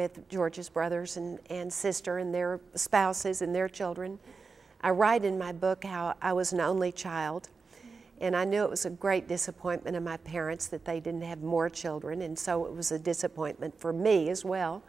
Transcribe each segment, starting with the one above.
with George's brothers and, and sister and their spouses and their children. I write in my book how I was an only child, and I knew it was a great disappointment of my parents that they didn't have more children, and so it was a disappointment for me as well.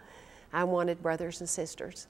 I wanted brothers and sisters.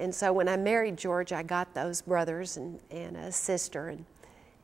And so when I married George, I got those brothers and, and a sister, and,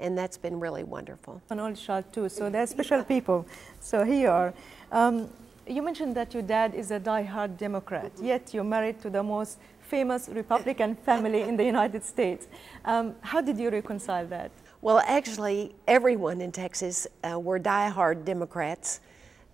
and that's been really wonderful. An only child too, so they're special people. So here you are. Um, you mentioned that your dad is a die-hard Democrat, yet you're married to the most famous Republican family in the United States. Um, how did you reconcile that? Well, actually, everyone in Texas uh, were die-hard Democrats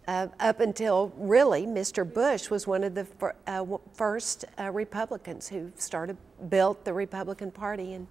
uh, up until really Mr. Bush was one of the fir uh, first uh, Republicans who started built the Republican Party in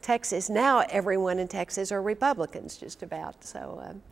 Texas. Now everyone in Texas are Republicans, just about. So, um,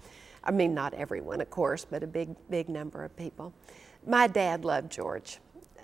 I mean, not everyone, of course, but a big, big number of people. My dad loved George,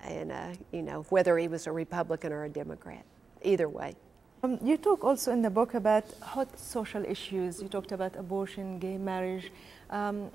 and uh, you know whether he was a Republican or a Democrat, either way. Um, you talk also in the book about hot social issues. You talked about abortion, gay marriage. Um,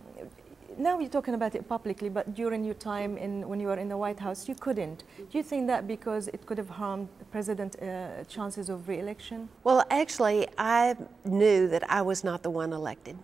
now you're talking about it publicly, but during your time in, when you were in the White House, you couldn't. Do you think that because it could have harmed the president's uh, chances of re-election? Well, actually, I knew that I was not the one elected.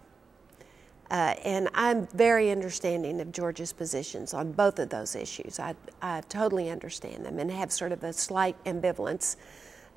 Uh, and I'm very understanding of George's positions on both of those issues. I, I totally understand them and have sort of a slight ambivalence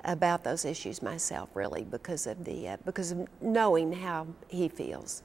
about those issues myself, really, because of the uh, because of knowing how he feels.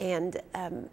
And um,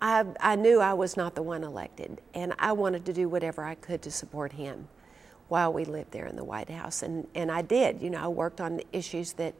I, I knew I was not the one elected, and I wanted to do whatever I could to support him while we lived there in the White House. And, and I did. You know, I worked on issues that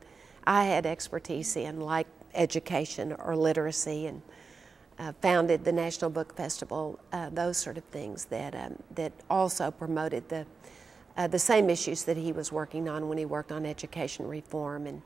I had expertise in, like education or literacy, and uh, founded the National Book Festival, uh, those sort of things that, um, that also promoted the, uh, the same issues that he was working on when he worked on education reform and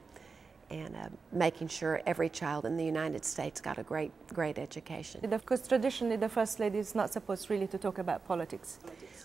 and uh, making sure every child in the United States got a great, great education. Of course, traditionally, the First Lady is not supposed really to talk about politics.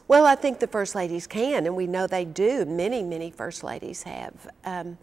Well, I think the First Ladies can, and we know they do. Many, many First Ladies have. Um,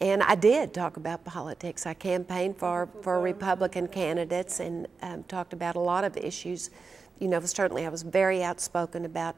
and I did talk about politics. I campaigned for, for Republican candidates and um, talked about a lot of issues. You know, certainly I was very outspoken about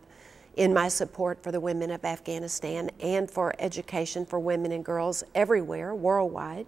in my support for the women of Afghanistan and for education for women and girls everywhere, worldwide,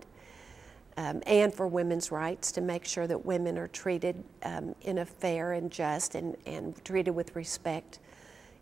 um, and for women's rights to make sure that women are treated um, in a fair and just and, and treated with respect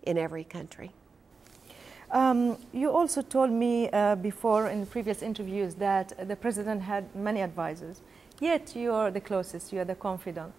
in every country. Um, you also told me uh, before in previous interviews that the president had many advisors, yet you are the closest, you are the confidant.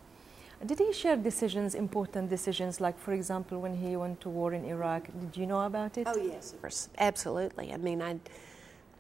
Did he share decisions, important decisions, like, for example, when he went to war in Iraq? Did you know about it? Oh, yes, of course. Absolutely. I mean, I,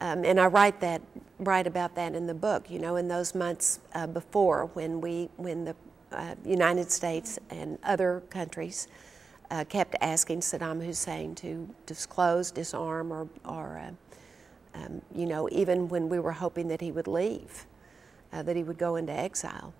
um, and I write that, write about that in the book, you know, in those months uh, before when we, when the uh, United States and other countries uh, kept asking Saddam Hussein to disclose, disarm, or, or uh, um, you know, even when we were hoping that he would leave, uh, that he would go into exile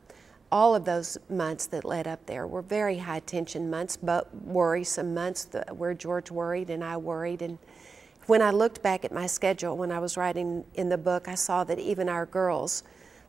all of those months that led up there were very high tension months, but worrisome months where George worried and I worried. And when I looked back at my schedule when I was writing in the book, I saw that even our girls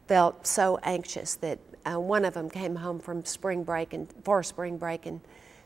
felt so anxious that uh, one of them came home from spring break and for spring break and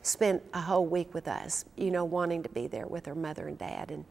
spent a whole week with us, you know, wanting to be there with her mother and dad. And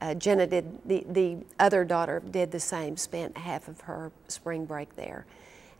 uh, Jenna did, the, the other daughter did the same, spent half of her spring break there.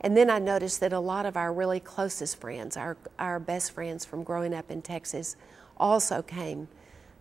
And then I noticed that a lot of our really closest friends, our, our best friends from growing up in Texas, also came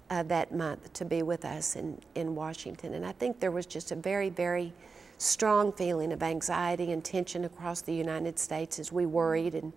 uh, that month to be with us in, in Washington. And I think there was just a very, very strong feeling of anxiety and tension across the United States as we worried, and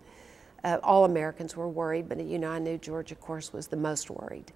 uh, all Americans were worried, but you know, I knew George, of course, was the most worried.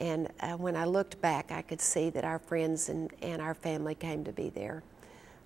And uh, when I looked back, I could see that our friends and, and our family came to be there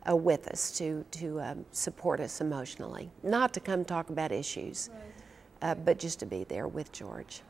uh, with us to, to um, support us emotionally. Not to come talk about issues, right. uh, but just to be there with George.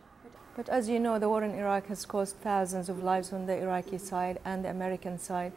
But as you know, the war in Iraq has cost thousands of lives on the Iraqi side and the American side.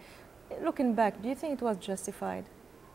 Looking back, do you think it was justified?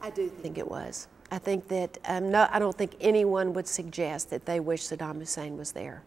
I do think it was. I think that, um, no, I don't think anyone would suggest that they wish Saddam Hussein was there.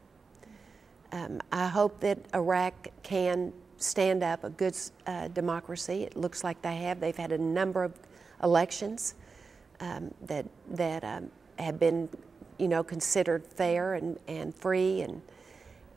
Um, I hope that Iraq can stand up a good uh, democracy. It looks like they have. They've had a number of elections um, that that um, have been, you know, considered fair and, and free, and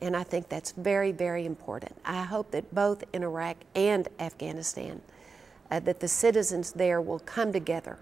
And I think that's very, very important. I hope that both in Iraq and Afghanistan, uh, that the citizens there will come together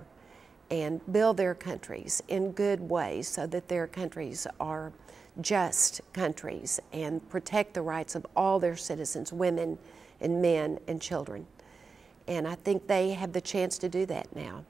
and build their countries in good ways so that their countries are just countries and protect the rights of all their citizens, women and men and children. And I think they have the chance to do that now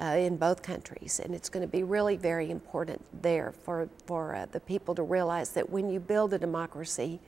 uh, in both countries. And it's going to be really very important there for, for uh, the people to realize that when you build a democracy,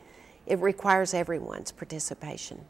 it requires everyone's participation.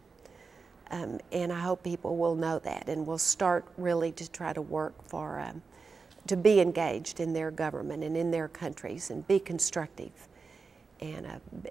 Um, and I hope people will know that and will start really to try to work for, um, to be engaged in their government and in their countries and be constructive and, uh,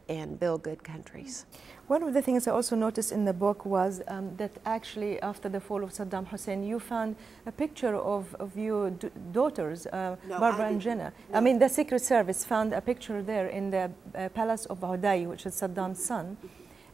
and build good countries. One of the things I also noticed in the book was um, that actually after the fall of Saddam Hussein, you found a picture of, of your daughters, uh, No, Barbara and. Jenna. No. I mean, the Secret Service found a picture there in the uh, palace of Uday, which is Saddam's son.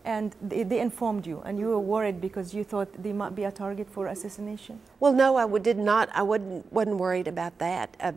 And they, they informed you, and you were worried because you thought they might be a target for assassination. Well, no, I would, did not. I wouldn't, wasn't worried about that. Uh,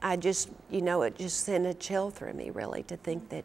I just, you know, it just sent a chill through me, really, to think that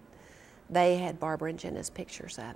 they had Barbara and Jenna's pictures up.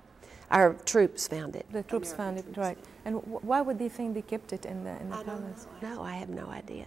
Our troops found it. The troops found it, right. And wh- why would they think they kept it in the, in the palace? No, I have no idea.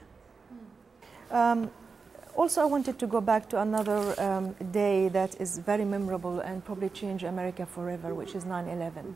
Um, also, I wanted to go back to another um, day that is very memorable and probably change America forever, which is 9 11.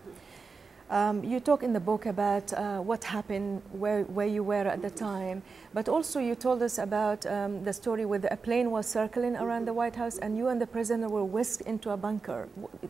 Um, you talk in the book about uh, what happened, where, where you were at the time, but also you told us about um, the story where a plane was circling around the White House and you and the president were whisked into a bunker.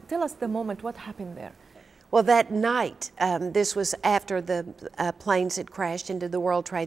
Tell us the moment, what happened there? Well, that night, um, this was after the uh, planes had crashed into the World Trade